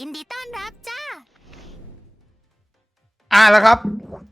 ยินดีต้อนรับจ้า อะแล้วครับ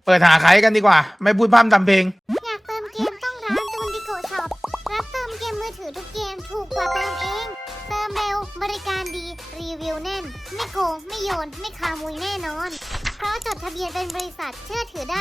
เปิดหาขายกันดีกว่า ไม่พูดพร่ำทำเพลง อยากเติมเกมต้องร้านจูนดิโกช็อป รับเติมเกมมือถือทุกเกมถูกกว่าเติมเอง เติมเร็ว บริการดี รีวิวแน่น ไม่โกง ไม่โยน ไม่คามุยแน่นอน เพราะจดทะเบียนเป็นบริษัทเชื่อถือได้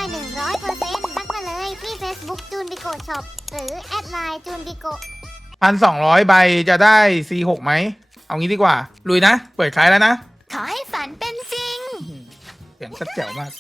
100%ทักมาเลยที่ Facebook จูนดิโกช็อป หรือแอดไลน์จูนดิโก พันสองร้อยใบจะได้ C6 ไหม เอางี้ดีกว่า ลุยนะ เปิดขายแล้วนะ สียงสัดแจ๋วมาก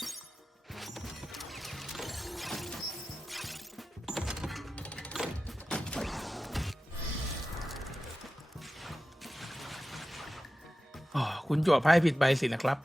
อ๋อ คุณจั่วไพ่ผิดใบสินะครับ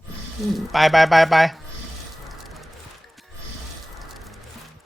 ไปไปไปไป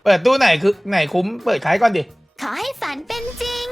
เปิดตู้ไหนคือไหนคุ้ม เปิดขายก่อนดิ ขอให้ฝันเป็นจริง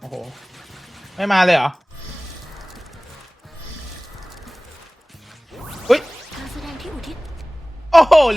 โอ้โห ไม่มาเลยเหรอ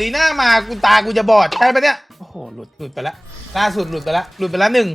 ลีน่ามากูตากูจะบอดใช่ปะเนี่ย โอ้โห หลุดหลุดไปแล้วล่าสุดหลุดไปแล้วหลุดไปแล้วหนึ่ง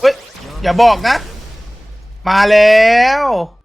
เฮ้ย อย่าบอกนะ มาแล้ว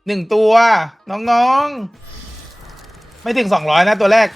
หนึ่งตัว น้องๆ ไม่ถึงสองร้อยนะตัวแรก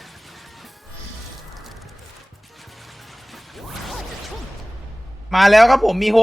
มาแล้วครับผมมีโฮ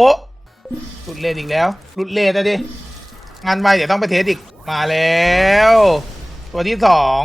หลุดเลนอีกแล้วหลุดเลนนะดิงานไวเดี๋ยวต้องไปเทสอีกมาแล้ว ตัวที่สอง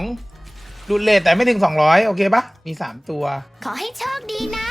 รุนเลทแต่ไม่ถึงสองร้อยโอเคปะมีสามตัว ขอให้โชคดีนะ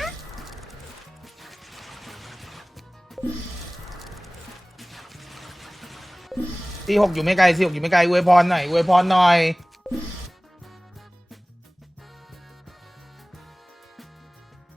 ที่หกอยู่ไม่ไกลที่หกอยู่ไม่ไกลอวยพรหน่อยอวยพรหน่อย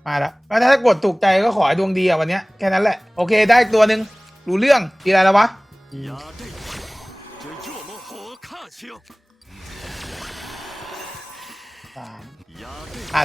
มาแล้วแล้วถ้ากดถูกใจก็ขอให้ดวงดีอะวันนี้แค่นั้นแหละ โอเคได้ตัวหนึ่งรู้เรื่องดีอะไรแล้ววะ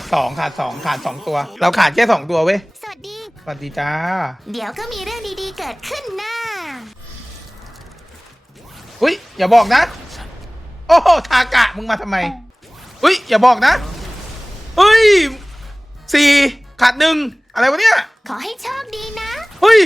ดสองขาดสองขาดสองตัว เราขาดแค่สองตัวเว้ย สวัสดี สวัสดีจ้า เดี๋ยวก็มีเรื่องดีๆเกิดขึ้นนะอุ้ยอย่าบอกนะ โอ้โหทากะมึงมาทำไม อุ้ยอย่าบอกนะเฮ้ยสี่ขาดหนึ่งอะไรวะเนี่ย ขอให้โชคดีนะ เฮ้ย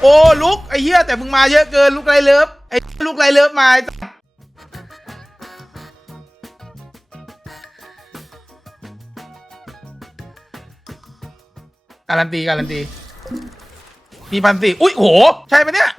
โอ้ลุกไอ้เหี้ยแต่มึงมาเยอะเกินลุกไรเลิฟไอ้ลุกไรเลิฟมา การันตีการันตีมีพันสี่อุ้ยโห ใช่ปะเนี่ย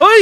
เฮ้ย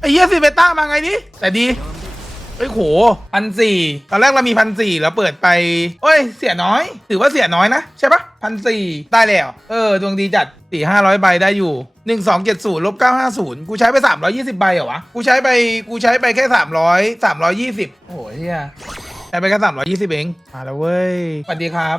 ไอ้เยสิเบต้ามาไงนี่แต่ดีเอ้ยโหพันสี่ตอนแรกเรามีพันสี่แล้วเปิดไปโอ้ย เสียน้อย ถือว่าเสียน้อยนะ ใช่ปะพันสี่ได้แล้ว เออ ดวงดีจัดสี่ห้าร้อยใบได้อยู่หนึ่งสองเจ็ดศูนย์ลบเก้าห้าศูนย์กูใช้ไปสามร้อยี่สิบใบเหรอวะ กูใช้ไป กูใช้ไปแค่สามร้อยสามร้อยี่สิบโอ้โหเฮีย แต่ไปแค่สามร้อยยี่สิบเองมาแล้วเว้ยสวัสดีครับ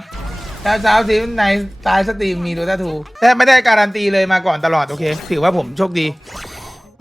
เช้าเช้าสีในสายสตรีมมีโดูตาทูแต่ไม่ได้การันตีเลยมาก่อนตลอดโอเค ถือว่าผมโชคดี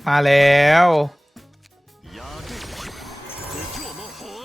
มาแล้ว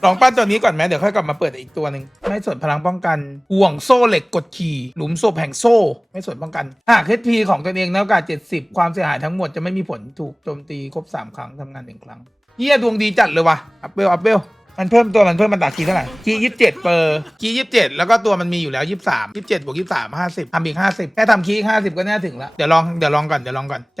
ลองปั้นตัวนี้ก่อนไหมเดี๋ยวค่อยกลับมาเปิดอีกตัวหนึ่งไม่ส่วนพลังป้องกันห่วงโซ่เหล็กกดขี่ หลุมโซ่แผงโซ่ ไม่ส่วนป้องกันหากเฮดพีของตัวเองในโอกาส70 ความเสียหายทั้งหมดจะไม่มีผลถูกโจมตีครบ 3 ครั้งทำงานหนึ่งครั้งเฮียดวงดีจัดเลยวะ่ะอัพเบลอัพเบล มันเพิ่มตัวมันเพิ่มมันตัดคีย์เท่าไหร่คีย์ยี่สิบเจ็ดเปอร์คีย์ยี่สิบเจ็ดแล้วก็ตัวมันมีอยู่แล้วยี่สิบสามยี่สิบเจ็ดบวกยี่สิบสามห้าสิบทำอีกห้าสิบแค่ทำคีย์ห้าสิบก็น่าถึงแล้วเดี๋ยวลองเดี๋ยวลองก่อนเดี๋ยวลองก่อนใจ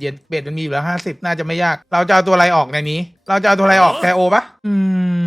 เย็นเบสมันมีอยู่แล้วห้าสิบน่าจะไม่ยาก เราจะเอาตัวอะไรออกในนี้ เราจะเอาตัวอะไรออกแคโอปะอื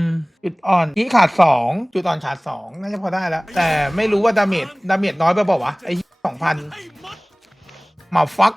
มจุดอ่อนคีย์ขาดสองจุดอ่อนขาดสองน่าจะพอได้แล้ว แต่ไม่รู้ว่าดาเมจดาเมจน้อยไปเปล่าวะไอ้สองพัน哎妈！มาฟัก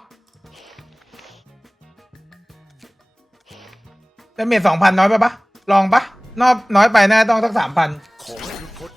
ดาเมจสองพันน้อยไปปะลองปะ นอบน้อยไปน่าต้องสักสามพัน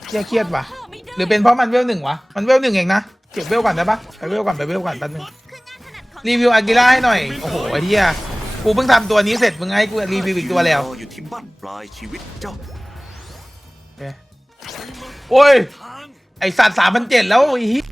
เครียดเครียดว่ะ หรือเป็นเพราะมันเวลหนึ่งวะ มันเวลหนึ่งเองนะ เก็บเวลก่อนได้ปะไปเวลก่อนไปเวลก่อนแป๊บนึงรีวิวอากิระให้หน่อย โอ้โหไอ้เหี้ยกูเพิ่งทำตัวนี้เสร็จมึงให้กูรีวิวอีกตัวแล้วอยู่ที่บ้านปลายชีวิตเจ้าโอ้ยไอสัตว์สามพันเจ็ดแล้วไอ้เหี้ย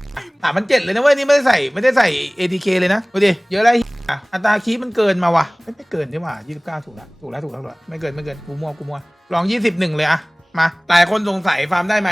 สามพันเจ็ดเลยนะเว้ยนี่ไม่ได้ใส่ไม่ได้ใส่ ATK เลยนะดูดิเยอะแล้วไอ้เหี้ยอัตราคีมันเกินมาว่ะไม่เกินนี่ไหว่ายี่สิบเก้าถูกแล้วถูกแล้วถูกแล้วถูกแล้วไม่เกินไม่เกินกูมั่วกูมั่ว ลองยี่สิบหนึ่งเลยอะมาหลายคนสงสัยฟาร์มได้ไหม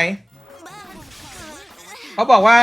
เขาบอกว่า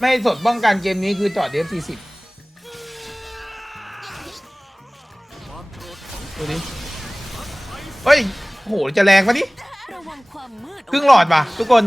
ไม่สดป้องกันเกมนี้คือจอดเดฟสี่สิบดูดิเฮ้ยโหจะแรงปะนี่ครึ่งหลอดป่ะทุกคน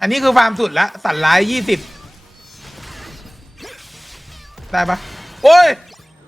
อันนี้คือฟาร์มสุดละสัตว์ร้ายยี่สิบได้ปะโอ้ย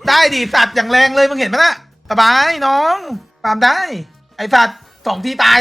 ได้ดิสัตว์อย่างแรงเลยมึงเห็นไหมน่ะสบายน้องฟาร์มได้ ไอสัตว์สองทีตาย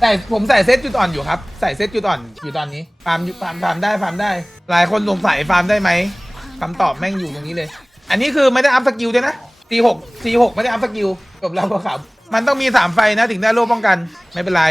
แต่ผมใส่เซตจุดอ่อนอยู่ครับ ใส่เซตจุดอ่อนอยู่ตอนนี้ฟาร์มฟาร์มฟาร์มได้ฟาร์มได้ หลายคนสงสัยฟาร์มได้ไหมคำตอบแม่งอยู่ตรงนี้เลย อันนี้คือไม่ได้อัพสกิลด้วยนะตีหกตีหกไม่ได้อัพสกิลจบแล้วก็ขับมันต้องมีสามไฟนะถึงได้โล่ป้องกันไม่เป็นไร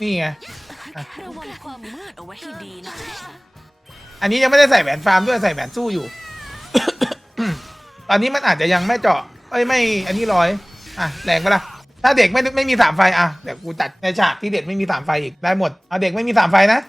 นี่ไงระวังความมืดเอาไว้ให้ดีนะ อันนี้ยังไม่ได้ใส่แหวนฟาร์มด้วยใส่แหวนสู้อยู่ ตอนนี้มันอาจจะยังไม่เจาะเอ้ยไม่ อันนี้ร้อย อะแรงปะล่ะ ถ้าเด็กไม่ไม่มีสามไฟอะเดี๋ยวกูจัดในฉากที่เด็กไม่มีสามไฟอีกได้หมดเอาเด็กไม่มีสามไฟนะ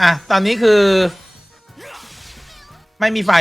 อะตอนนี้คือ ไม่มีไฟ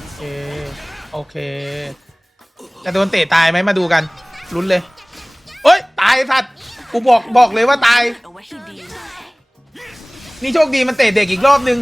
โอเค โอเค จะโดนเตะตายไหมมาดูกันลุ้นเลย เอ้ย ตายสัตว์กูบอกบอกเลยว่าตาย นี่โชคดีมันเตะเด็กอีกรอบนึง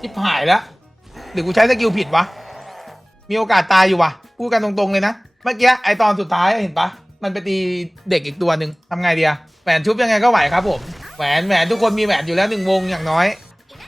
ชิบหายแล้วหรือกูใช้สกิลผิดวะ มีโอกาสตายอยู่วะพูดกันตรงๆเลยนะ เมื่อกี้ไอตอนสุดท้ายเห็นปะ มันไปตีเด็กอีกตัวหนึ่งทำไงดีอะแหวนชุบยังไงก็ไหวครับผม แหวนแหวนทุกคนมีแหวนอยู่แล้วหนึ่งวงอย่างน้อย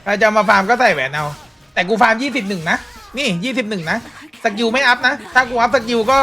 ถ้าจะมาฟาร์มก็ใส่แหวนเอา แต่กูฟาร์มยี่สิบหนึ่งนะ นี่ยี่สิบหนึ่งนะ สกิลไม่อัพนะ ถ้ากูอัพสกิลก็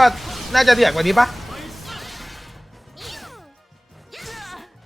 น่าจะเดือดกว่านี้ปะ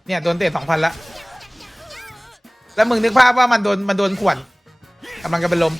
เนี่ยโดนเตะสองพันละ แล้วมึงนึกภาพว่ามันโดนมันโดนข่วนกำลังจะเป็นลม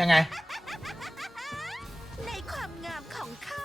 ยังไง ในความงามของข้า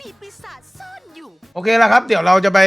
มีปีศาจซ่อนอยู่ โอเคแล้วครับ เดี๋ยวเราจะไป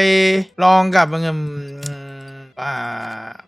ลองกับเงิม อ่า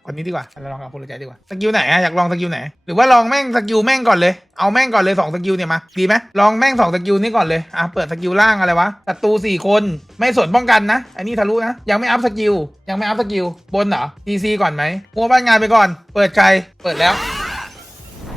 คนนี้ดีกว่าเราลองกับคนละใจดีกว่าสกิลไหนอะอยากลองสกิลไหนหรือว่าลองแม่งสกิลแม่งก่อนเลยเอาแม่งก่อนเลยสองสกิลเนี่ยมาดีไหมลองแม่งสองสกิลนี้ก่อนเลยอะเปิดสกิลล่างอะไรวะศัตรูสี่คนไม่สนป้องกันนะอันนี้ทะลุนะยังไม่อัพสกิลยังไม่อัพสกิลบนเหรอ DC ก่อนไหมมัวบ้านงานไปก่อน เปิดใครเปิดแล้ว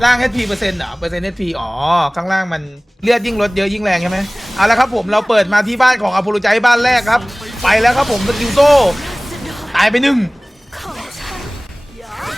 ล่าง HP เปอร์เซ็นต์เหรอเปอร์เซ็นต์ HP อ๋อ ข้างล่างมันเลือดยิ่งลดเยอะยิ่งแรงใช่ไหมเอาละครับผมเราเปิดมาที่บ้านของอ p โ l โ i ใจบ้านแรกครับ ไปแล้วครับผมสกิลโซ่ตายไปหนึ่ง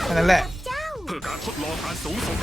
แค่นั้นแหละเพื่อการทดลองการสูงส่ง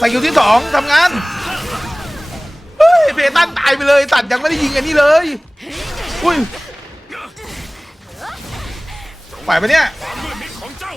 สกิลที่สองทำงานเฮ้ยเพตันตายไปเลยตัดยังไม่ได้ยิงอันนี้เลยอุ้ยไหวปะเนี่ยความมืดมิดของเจ้า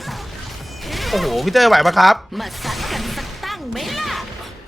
โอ้โหพี่เต้ยไหวปะครับ มาสัดกันสักตั้งไหมล่ะ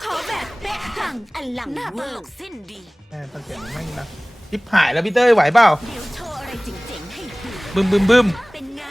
ขอแบบเป๊ะปังอลังหน้าตลกสิ้นดีแม่ตั้งเสียงไม่นะทิปหายแล้วพี่เต้ยไหวเปล่าเดี๋ยวโชว์อะไรเจ๋งๆให้ดู บึมบึมบึมเป็นไง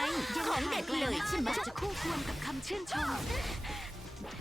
ของเด็ดเลยใช่ไหมจะคู่ควรกับคำชื่นชม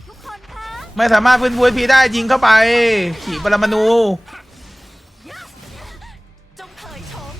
ทุกคนคะไม่สามารถพื้นฟูพีได้ยิงเข้าไป ขี่ปรมาณูจงเผยโฉม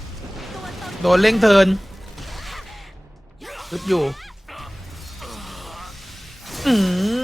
ตัวตนโดนเล่งเทินปึ๊บอยู่ อืม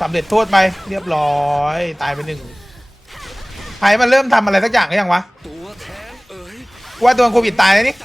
สำเร็จโทษไปเรียบร้อย ตายไปหนึ่งไผ่มันเริ่มทำอะไรสักอย่างหรือยังวะว่าโดนโควิดตายแล้วนี่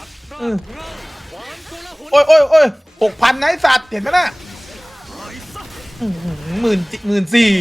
โอ้ยโอ้ยโอ้ยหกพันนะไอสัตว์เห็นไหมน่ะหมื่นหมื่นสี่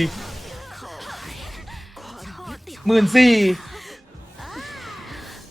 หมื่นสี่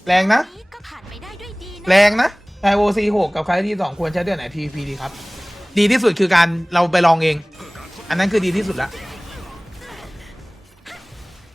แรงนะนี้ก็ผ่านไปได้ด้วยดีนะ แรงนะ IOC 6กับใครที่สองควรใช้เดือนไหน PVP ดีครับ ดีที่สุดคือการเราไปลองเอง อันนั้นคือดีที่สุดละ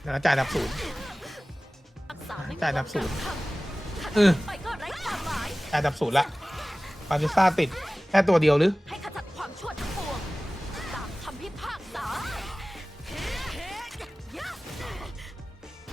เดี๋ยวเราจ่ายดับศูนย์รักษาไม่จ่ายดับศูนย์ขัดเออไปก็ไร้ความหมายจ่ายดับศูนย์ละปาริซ่าติดแค่ตัวเดียวหรือให้ขจัดความชั่วทั้งปวงตามคำพิพากษา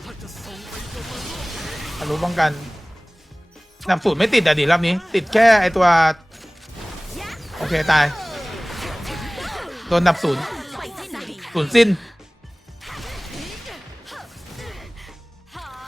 ถ้าจะส่งไปโยมโลกทะลุป้องกันดับศูนย์ไม่ติดอะดิรอบนี้ ติดแค่ไอตัว โอเค ตาย โดนดับศูนย์ไป สิ้นดีศูนย์สิ้น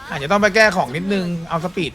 อาจจะต้องไปแก้ของนิดนึง เอาสปีด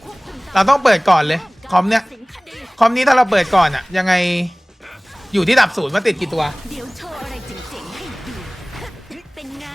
เราต้องเปิดก่อนเลย คอมเนี่ยสิงคดีคอมนี้ถ้าเราเปิดก่อนอะยังไงอยู่ที่ดับศูนย์มาติดกี่ตัว เดี๋ยวโชว์อะไรเจ๋งๆให้ดู เป็นไง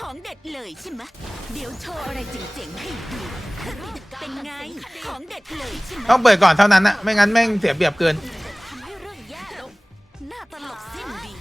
ของเด็ดเลยเลยใช่ไหมเดี๋ยวโชว์อะไรเจ๋งๆให้ดู เป็นไง ของเด็ดเลยใช่ไหมต้องเปิดก่อนเท่านั้นนะไม่งั้นแม่งเสียเปรียบเกิน ทำให้เรื่องแย่ลงหน้าตลกสิ้นดี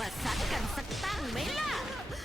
มาซัดกันสักตั้งไหมล่ะ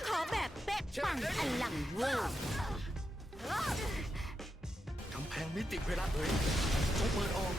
ขอแบบเป๊ะปังอลังเวอร์กำแพงมิติเวลาเอ่ยจงเปิดออก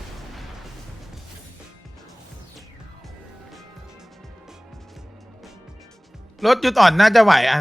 รถจุดอ่อนน่าจะไหวอะ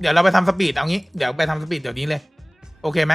เดี๋ยวเราไปทำสปีดเอางี้ เดี๋ยวไปทำสปีดเดี๋ยวนี้เลย โอเคไหม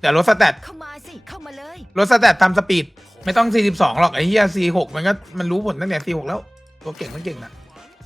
เดี๋ยวรถสแตทเข้ามาสิ เข้ามาเลย รถสแตททำสปีด ไม่ต้อง 42 หรอกไอ้เหี้ย46มันก็มันรู้ผลตั้งแต่46แล้ว ตัวเก่งมันเก่งนะ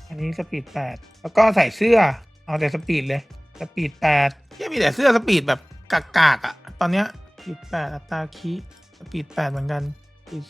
อันนี้สปีด8แล้วก็ใส่เสื้อ เอาแต่สปีดเลยสปีด8เหี้ยมีแต่เสื้อสปีดแบบกากๆอะ ตอนเนี้ยสปีด8อัตราคีสปีด8เหมือนกันสปีด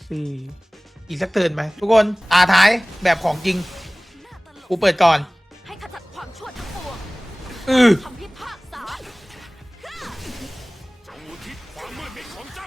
4อีกสักเทิร์นไปทุกคนตาท้ายแบบของจริงหน้าตลกูกเปิดก่อน ให้ขจัดความชั่วทั้งปวงอือทำพิพากษาจงอุทิศความมืดมิดของเจ้า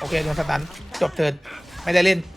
โอเคโดนสตันจบเทิร์นไม่ได้เล่นต่อต้าน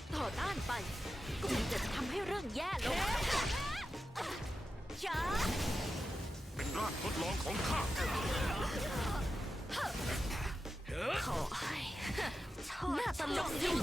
ห้หน้าตลกยิ่ง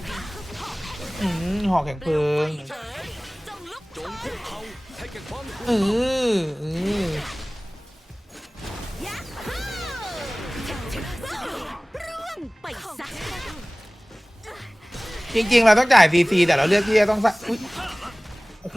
อืมหอกแข็งเพลิงเฉยจงคุกเขาให้แก่ความเออเออยักษ์ร่วงไปซะจริง ๆ เราต้องจ่ายซีซีแต่เราเลือกที่จะต้องสะอุ๊ยโอ้โห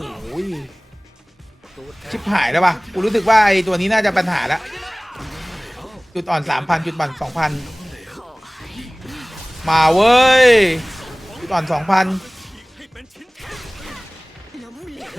ชิบหายแล้วป่ะกูรู้สึกว่าไอ้ตัวนี้น่าจะปัญหาแล้ว จุดอ่อนสามพันจุดอ่อนสองพันมาเว้ย จุดอ่อนสองพัน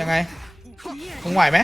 ยังไงมึงไหวไหม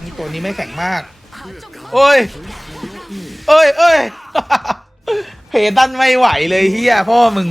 มึงตัวนี้ไม่แข็งมากโอ้ยเอ้ยเอ้ยเพตันไม่ไหวเลยเฮียพ่อมึง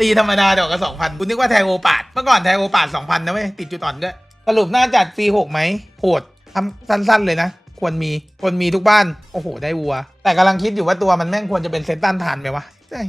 ตีธรรมดาดอกกับสองพันกูนึกว่าแทงโอปาดเมื่อก่อนแทงโอปาดสองพันนะเว้ยติดจุดอ่อนด้วย สรุปน่าจัด C6 ไหมโหด ทำสั้น ๆ เลยนะ ควรมีควรมีทุกบ้าน โอ้โห ได้วัว แต่กำลังคิดอยู่ว่าตัวมันแม่งควรจะเป็นเซตตันทันไหมวะ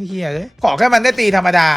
เฮียเลยขอแค่มันได้ตีธรรมดา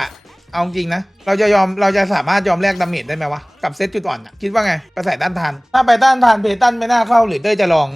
เอาจริงนะ เราจะยอมเราจะสามารถยอมแลกดาเมจได้ไหมวะ กับเซตจุดอ่อนอะคิดว่าไงไปใส่ต้านทาน ถ้าไปต้านทานเพตันไม่น่าเข้าหรือเต้ยจะลอง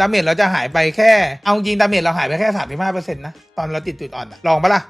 ดาเมจเราจะหายไปแค่ เอาจริงดาเมจเราหายไปแค่สามสิบห้าเปอร์เซ็นต์นะ ตอนเราติดจุดอ่อนอะลองปะล่ะ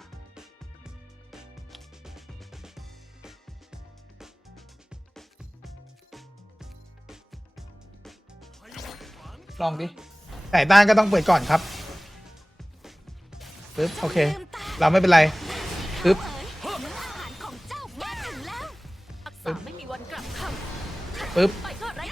ลองดิไก่บ้านก็ต้องเปิดก่อนครับปึ๊บโอเค เราไม่เป็นไร ปึ๊บ ปึ๊บปึ๊บ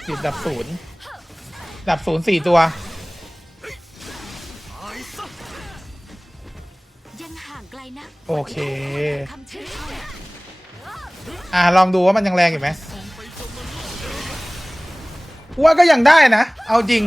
ติดดับศูนย์ดับศูนย์สี่ตัว โอเค อ่าลองดูว่ามันยังแรงอยู่ไหมว่าก็ยังได้นะ เอาจริง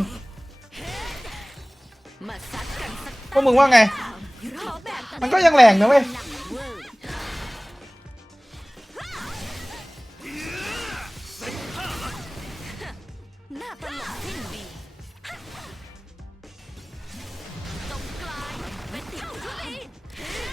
มึงว่าไง มันก็ยังแรงนะเว้ย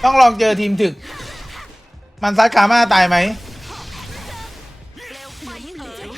ต้องลองเจอทีมถึก มันซัดกามาตายไหม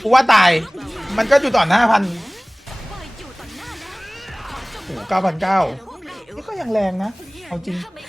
กูว่าตาย มันก็อยู่ต่อหน้าพันโอ้เก้าพันเก้า นี่ก็ยังแรงนะ เอาจริง ถ้ม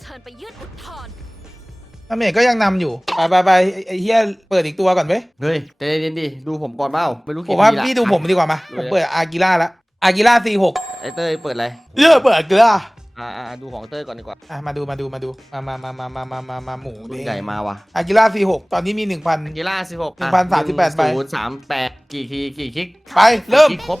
อเย์มก็ยังนำอยู่ ไปไปไปไอ้เฮียเปิดอีกตัวก่อนเว้ยเฮ้ยใจเย็นๆดิดูผมก่อนเปล่าไม่รู้ผกี่มว่าพี่ดูผมดีกว่ามา ผมเปิดอากิล่าละอากิล่า C6 ไอเต้ยเปิดอะไรเยอะเปิดอากิล่าอ่าอ่ดูของเต้ยก่อนดีกว่าอะมาดูมาดูมาดูมามามามามามามาหมู่ใหญ่มาว่ะอากิล่า C6 ตอนนี้มี 1,000 กีฬาสิบหก1,038ใบ ศูนย์สามแปดกี่ทีกี่คลิกไปเริ่มครบ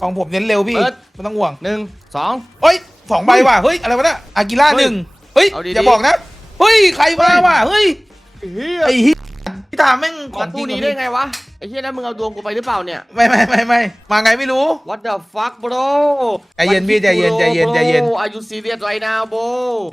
ของผมเน้นเร็วพี่เปิด ไม่ต้องห่วงหนึ่งสอง เฮ้ยสองใบว่ะเฮ้ยอะไรวะเนี่ยอากิล่าเฮ้ยหนึ่งเฮ้ยเอาดีๆ อย่าบอกนะเฮ้ยใครมาว่ะเฮ้ยเฮียไอ้เหี้ยพี่ตามแม่งขอมางจริตู้งนี้กได้ว่าไงวะไอ้เฮียแล้วมึงเอาดวงกูไปหรือเปล่าเนี่ย ไม่ไม่ไม่ไม่มาไงไม่รู้ What the fuck bro ใจเย็นพี่ใจเย็นใจเย็นใจเย็น อายุซีเรียสไรนาโบ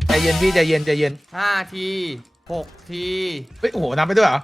ใจเย็นพี่ใจเย็นใจเย็นห้าทีหกทีเฮ้ยโอ้โหนับไปด้วยเหรอ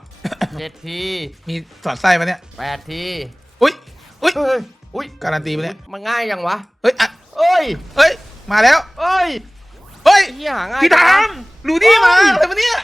เจ็ดทีมีสอดไส้มาเนี่ยแปดทีอุ้ยอุ้ยเฮ้ย อุ้ยการันตีมาเนี่ยมันง่ายยังวะเฮ้ยอะเอ้ยเฮ้ยมาแล้วเอ้ยเฮ้ยไอ้เฮียหาง่ายพี่จังตาวะมรูดี้มาเฮ้ยอะไรวะเนี่ย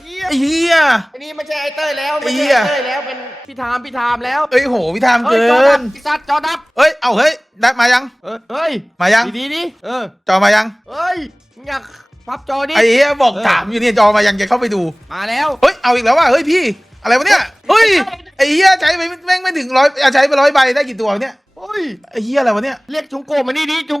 เฮีหี้ยไอ้เหี้ยไอ้นี่ไม่ใช่ไอ้เต้ยแล้วไม่ไอ้เหี้ใช่ยไอ้เต้ยแล้วเป็นพี่ทามพี่ทามแล้วเอ้ยโหพี่ทามเฮ้ยเกิจอดับนพี่ซัดจอดับเอ้ยเอาเฮ้ยได้มายังเออเฮ้ยมายังดีๆดิเออจอมายังเฮ้ยมึงอยากพับจอดิไอ้เหี้ยบอกเออถามอยู่เนี่ยจอมายังจะเข้าไปดูมาแล้วเฮ้ยเอาอีกแล้วว่ะเฮ้ยพี่อะไรวะเนี่ยเฮ้ยไอ้เหี้ยใช้ไปแม่งไม่ถึงร้อยเอาใช้ไปร้อยใบได้กี่ตัววะเนี่ย เฮ้ยไอ้เหี้ยอะไรวะเนี่ย เรียกจุงโกะมานี่ดิจุง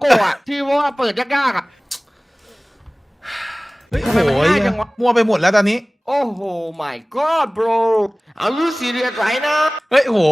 โกะอะ ที่ว่าเปิดยากๆอะ เฮ้ยทำโอ้ไมโหมันง่ายจังวะ มั่วไปหมดแล้วตอนนี้ โอ้โห my god bro เอาลูซีเรียสไรนะเฮ้ยโอ้โห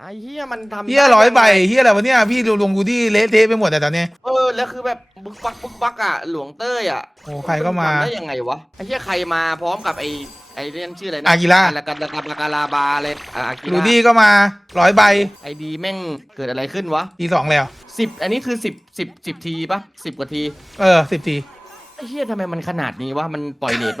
ไอ้เฮียมันทำเหี้ยได้ร้อยใบงไงเหี้ยอะไรวะเนี่ยพี่ลงกูที่เละเทะไปหมดแต่ตอนนี้เออแล้วคือแบบบึกบักบึกบักอะหลวงเต้ยอะโอ้ใครก็มาทำได้ยังไงวะไอ้เฮียใครมาพร้อมกับไอ้ไอ้เรื่องชื่ออะไรนะอากิระละกันละกันละกันลาบาเลยอะอากิลูระดี้ก็มาร้อยใบไอดีแม่งเกิดอะไรขึ้นวะทีสองแล้วสิบอันนี้คือสิบสิบสิบทีปะสิบกว่าที เออสิบทีไอ้เฮียทำไมมันขนาดนี้วะมันปล่อยเลทป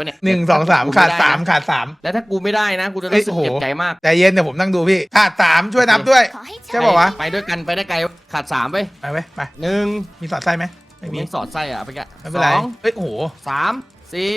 ะเนี่ยหนึ่งสองสามกูขาดไนะสามขาดสามแล้วถ้ากูไม่ได้นะ กูจะเอ้รู้ยสึกโอ้โหเจ็บใจมากใจเย็นเดี๋ยวผมนั่งดูพี่ขาดสามช่วยนับด้วยขอให้ใช่ป่าวะไปด้วยกันไปได้ไกลขาดสามไปไปไปไปหนึ่งมีสอดไส้ไหมไม่ไม่มีมีสอดไส้อะไปแกะไม่เป็นไรสองเฮ้ยโอ้โหสามสี่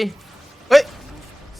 เฮ้ย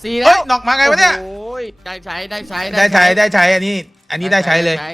สี่เฮ้แล้ยวนอกมาไงวะเนี่ยโอ้ยได้ใช้ได้ใช้ได้ใช้ได้ใช้อันนี้ อันนี้ได้ใช้เลยได้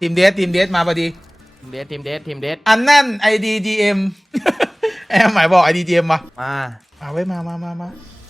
ทีมเดสทีมเดสมาพอดีทีมเดททีมเดททีมเดทอันนั่น IDGM แอมหมายบอก IDGM มามามาไว้ยมามามามา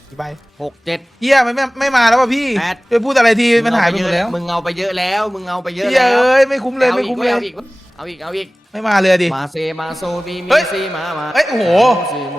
กี่ใบหกเจ็ด เฮียไม่ไม่ไม่มาแล้วว่ะพี่แปดช่วยพูดอะไรทีมันหายไปหมดแล้วมึงเอาไปเยอะแล้ว มึงเอาไปเยอะเฮียแล้ว เอ้ยไม่คุ้มเลยไม่คุ้มเลย เอาอีก เอาอีกเอาอีกไม่มาเลยดิ มาเซ มาโซมีมีเฮ้ยซีมา มาเฮ้ยโอ้โห ซีโม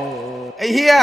ไอ้เฮีย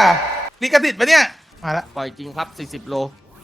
ลิขสิทธิ์ปะเนี่ยมาละปล่อยจริงครับ 40 โล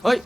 เฮ้ย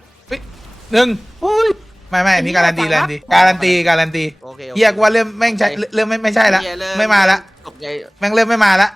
หนึ่งเฮ้ย ไม่ไม่อันนี้ไอ้การัเหี้นยตีฟักางรันตีนะการันตีการันตีโอเคโอคเฮียกูว่าเริ่มแม่งใช่เริ่มไม่ไม่ใช่ละเหี้ยเริ่ไม่มาละตกใจ แม่งเริ่มไม่มาละ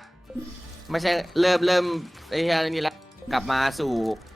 ไม่ใช่เริ่มเริ่มไอ้เฮียนี่ละกลับมาสู่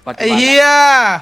ปัจจุไอ้บันเฮีย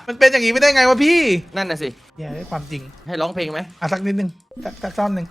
มันเป็นอย่างนี้ไม่ได้ไงวะพี่นั่นน่ะสิเฮียได้ความจริงให้ร้องเพลงไหม อะสักนิดนึงสักสักซ่อนหนึ่ง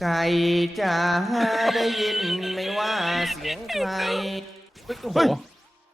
ไก่จะได้ยินไม่ว่าเสียงใครโอ้โหเฮ้ย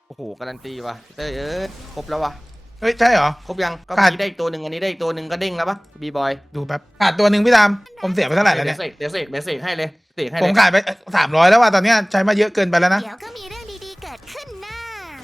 โอ้โห การันตีว่ะเต้ยเอ้ยครบแล้ววะ เฮ้ยใช่เหรอ ครบยังก็ขาด มีได้อีกตัวหนึ่งอันนี้ได้อีกตัวหนึ่งก็เด้งแล้วปะบีบอยดูแป๊บขาดตัวหนึ่งพี่ตามผมเสียไปเท่าไหร่แล้วเดี๋เนี่ยวยเสกเดี๋ยวเสกเดี๋ยวเสกให้เลยเสกให้ผเลมยขาดไปสามร้อยแล้วว่ะตอนเนี้ยใช้มาเยอะเกินไปแล้วนะเดี๋ยวก็มีเรื่องดีๆเกิดขึ้นนะ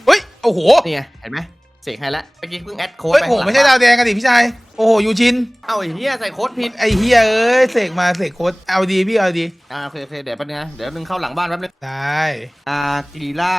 เฮ้ยโอ้โหนี่ไงเห็นไหมเสกให้แล้วเมื่อกี้เพิ่งแอดโค้ดเฮ้ยไปโอ้โหไม่ใช่ดาวแดงกันดิพี่ชายโอ้โหยูชินเอ้าไอ้เหี้ยใส่โค้ดผิดไอ้เฮียเอ้ยเสกมาเสกโค้ดเอาดีพี่เอาดีอ่าโอเคโอเคเดี๋ยวแป๊บนึงนะเดี๋ยวนึงเข้าหลังบ้านแป๊บนึงได้อากีล่า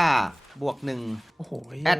บวกหนึ่ง โอ้โหแอด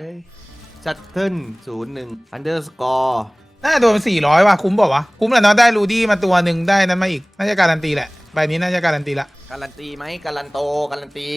ชัตเทิลศูนย์หนึ่งอันเดอร์สกอร์น่าโดนสี่ร้อยว่ะคุ้มเปล่าวะคุ้มแหละเนาะได้รูดี้มาตัวหนึ่งได้นั้นมาอีกน่าจะการันตีแหละใบนี้น่าจะการันตีละการันตีไหมการันโตการันตี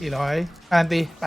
สี่ร้อยการันตีไป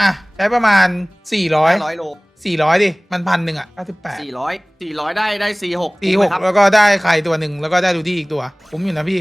อะใช้ประมาณสี่ร้อยร้อยโลสี่ร้อยดิมันพันหนึ่งอะเก้าสิบแปดสี่ร้อยสี่ร้อยได้ได้สี่หกตีหกครับแล้วก็ได้ใครตัวหนึ่งแล้วก็ได้รูดี้อีกตัวคุ้มอยู่นะพี่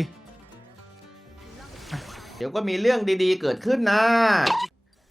เดี๋ยวก็มีเรื่องดีๆเกิดขึ้นนะ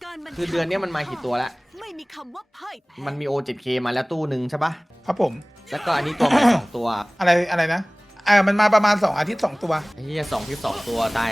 การบัคือเดือนเนี้ยมันมากี่ตัวแล้ว ไม่มีคำว่าพ่ายแพ้มันมี O7K มาแล้วตู้หนึ่งใช่ปะครับผม แล้วก็อันนี้ตัวใหม่ สองตัวอะไรอะไรนะอ่ามันมาประมาณสองอาทิตย์สองตัว ไอ้เหี้ยสองที่สองตัวตาย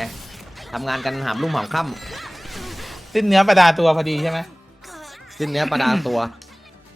ทำงานกันหามลุ่มหามค่สิ้นเนื้อประดาตัวพอดีใช่ไหมำสิ้นเนื้อประดาตัว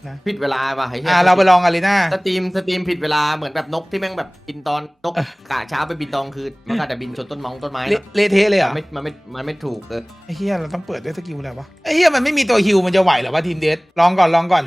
นะผิดเวลาป่ะไอ้เหี้ยอ่าเราไปลองอารีนาสตรีมสตรีมผิดเวลาเหมือนแบบนกที่แม่งแบบบินตอนนกกะเช้าไปบินตอนคืนมันก็แต่บินชนต้นมองต้นไม้เละเละเทะเลยเหรมัอะนไม่มันไม่มันไม่ถูกเออไอ้เฮียเราต้องเปิดด้วยสกิลอะไรวะไอ้เฮียมันไม่มีตัวฮิวมันจะไหวเหรอวะทีมเดสลองก่อนลองก่อน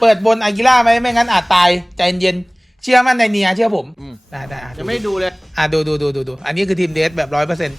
เปิดบนอากิล่าไหมไม่งั้นอาจตายใจเย็นๆเชื่อมั่นในเนียเชื่อผมอืมได้ได้อะยังไม่ได้ดูเลยอะดูดูดูดูดูอันนี้คือทีมเดสแบบร้อยเปอร์เซ็นต์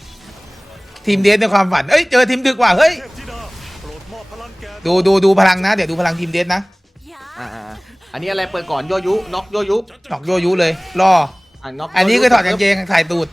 ทีมเดสในความฝันเอ้ยเจอทีมดึกว่ะเฮ้ย เทพธิดาโปรดมอบพลังแก่ดูดูดูพลังนะ เดี๋ยวดูพลังทีมเดสนะ อย่าอ่าอ่าอ่าอันนี้อะไรเปิดก่อนโยยุน็อกโยยุดอกโยยุเลยล่ออ่าน็อกอันนี้คือถอดกางเกงถ่ายตูด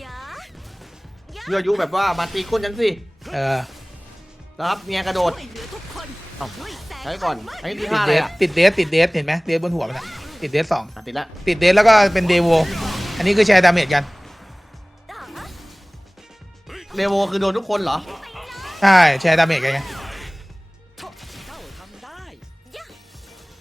อย่าโยยุแบบว่ามาตีก้นฉันสิเออนะครับเมียกระโดดช่วยเหลือทุกคนเอ้าด้วยแสงใช้ก่อนอันนี้ที่ติดห้าอะเดไรสอะติดเดสติดเดสเห็นไหมเดสบนหัวมันอะติดเดสสองอะติดละติดเดสแล้วก็เป็นเดโวอันนี้คือแชร์ดาเมจกันเดโวคือโดนทุกคนเหรอใช่แชร์ดาเมจกันไง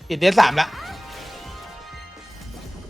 ติดเดสสามละ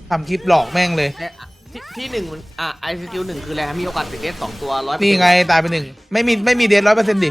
ทำคลิปหลอกแม่งเลย แต่อะที่ที่หนึ่งมันอะไอสกิลหนึ่งคืออะไรฮะมีโอกาสติดเอสสองตัวร้อยนี่ไงตายไปหนึ่งไม่มีไม่มีเดสร้อยเปอร์เซ็นต์ดิ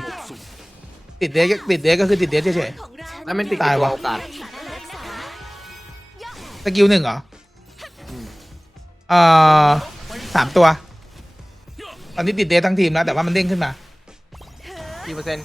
ติดเดสก็ติดเดสก็คือติดเดสเฉยของเราแล้วมันติดตายกี่ตัวว่ะ โอกาส ๆสกิลหนึ่งเหรอเอ่อสามตัว ตอนนี้ติดเดสทั้งทีมแล้วแต่ว่ามันเด้งขึ้นมา กี่เปอร์เซ็นต์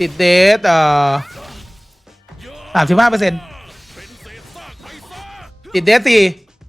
ติดเดทเอ่อสามสิบห้าเปอร์เซ็นต์ติดเดทสี่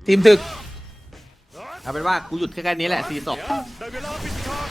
ทีมถึก เอาเป็นว่ากูหยุดแค่นี้แหละสี่ศพได้เวลาปิดฉาก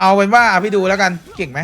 เอาเป็นว่าอะพี่ดูแล้วกัน เก่งไหม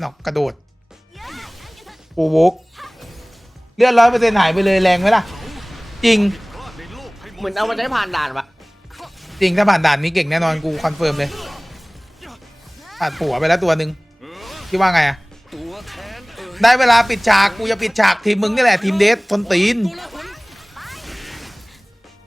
หนอกกระโดดปูวกเลือดร้อยเปอร์เซ็นต์หายไปเลยแรงไหมล่ะ จริงพลาดในโลกให้หมเหมืดอนเอามาใช้ผ่านด่านปะจริงถ้าผ่านด่านนี้เก่งแน่นอนกูคอนเฟิร์มเลยผ่านผัวไปแล้วตัวหนึ่งคิดว่าไงอะตัวแทนเอ่ย ได้เวลาปิดฉาก กูจะปิดฉากทีมมึงนี่แหละทีมเดททนตีน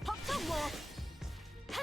พบช่องโหว่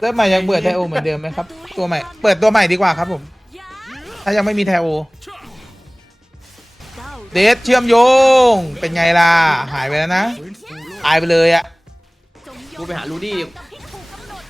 เริ่มใหม่ยังเปิดไทโอเหมือนเดิมไหมครับ ตัวใหม่ เปิดตัวใหม่ดีกว่าครับผมยาถ้ายังไม่มีไทโอเจ้าเดทเชื่อมโยง เป็นไงล่ะ หายไปแล้วนะฟื้นฟูโลกหายไปเลยอะจงยอกูมไปหาลูดี้ตามที่ถูกกำหนด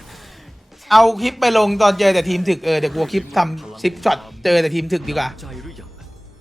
เอาคลิปไปลงตอนเจอแต่ทีมถึกเออเดี๋ยวกูเอาคลิปทำซิปช็อตเจอแต่ทีมถึกดีกว่าใจหรือยัง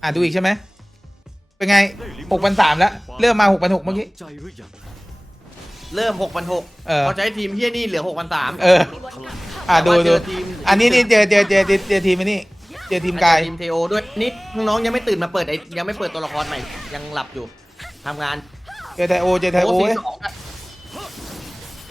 อะดูอีกใช่ไหม เป็นไงหกพันสามแล้ว เริ่มมาหกพันหกเมื่อกี้ใจหรือยังเริ่ม6 6 0 0เออ พอใช้ทีมเฮียนี่เหลือ6 3 0 0เออลดพลังอะดูดูทีมอันนี้นี่เจอเจอเจอเจอเจอทีมไอ้นี่เจอทีมกาย ทีมเทโอด้วยนี่น้องๆยังไม่ตื่นมาเปิดไอ้ยังไม่เปิดตัวละครใหม่ ยังหลับอยู่ทำงานเจอไทโอเจอไทโอซีเว้ยสองอะ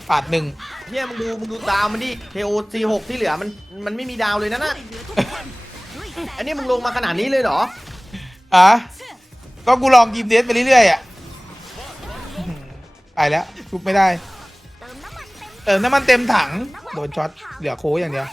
ปาดหนึ่งเฮียมึงดูมึงดูดาวมันดิเทโอซีหกที่เหลือมันมันไม่มีดาวเลยนะน่ะเหลือทุกคนด้วยแสงอันนี้มึงลงมาขนาดนี้เลยเหรอ อะ ก็กูลองทีมเดทไปเรื่อยๆอะอื้อหือไปแล้วชุบไม่ได้เติมน้ำมันเต็มเติมน้ำมันเต็มถัง โดนช็อตเหลือโค้กอย่างเดียว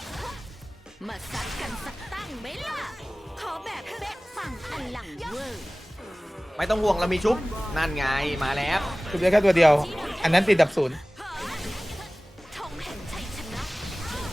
มาซัดกันสักตั้งไหมล่ะขอแบบเบ๊ะฝั่งอันหลังเวอร์ไม่ต้องห่วงเรามีชุบนั่นไงมาแล้วชุบได้แค่ตัวเดียว อันนั้นติดดับศูนย์ทงแห่งชัยชนะ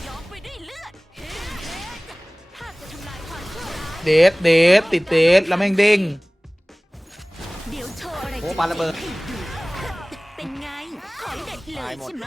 ย้อมไปด้วยเลือดถ้าจะทำลายความชั่วร้ายเดทเดทติดเดทแล้วแม่งเด้ง ปาระเบิดให้ดูเป็นไง ขอยเด็ดเลตายยหมด ใช่ไหม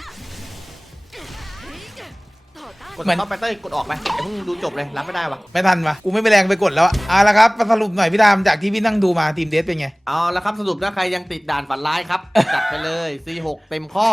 ต่อต้านกดเข้าไปเต้ยกดออกไปอย่าเพิ่งดูจบเลยรับไม่ได้วะไม่ทันวะกูไม่ไปแรงไปกดแล้วอะเอาละครับมาสรุปหน่อยพี่ดามจากที่พี่นั่งดูมาทีมเดทเป็นไง เอาละครับสรุปนะใครยังติดด่านฝันร้ายครับ จัดไปเลย C6 เต็มข้อ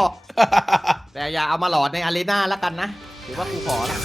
แต่อย่าเอามาหลอดในอารีนาแล้วกันนะถือว่ากูขอละ